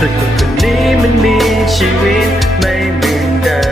แต่คนคนนี้มันมีชีวิตไม่เหมือนเดิ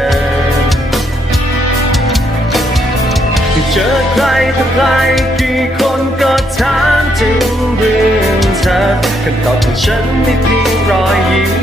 มเจอใครต่อใครกี่คนก็ถามถึงเรื่องเธอคำตอบของฉันไม่เพียงรอยยิ้ม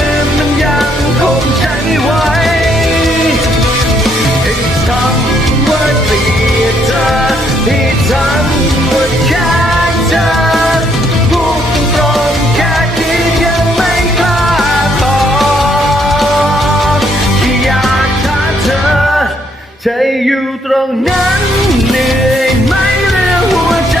รงนั้นเหนื่อยไหมเรื่องหัวใจ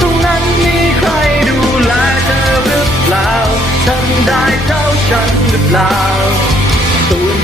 ตรงนั้นมีใครดูแลเธอหรือเปล่าทำได้เท่าฉันหรือเปล่าตัว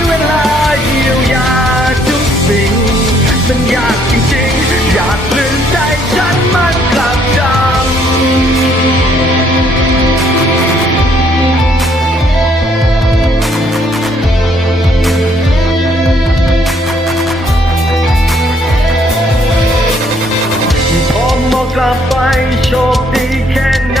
คดีแค่ไหน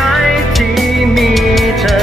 ที่มีเธอ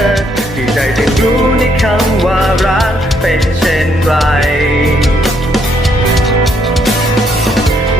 ที่ได้เรียนรู้ในคำว่ารักเป็นเช่นไร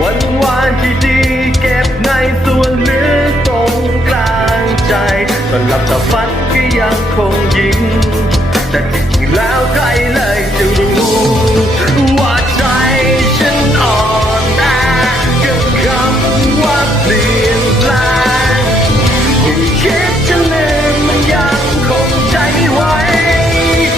วันวานที่ดีเก็บในส่วนลึกตรงกลางใจตอนหลับตาฝันก็ยังคงยิ้มแต่ที่จริงแล้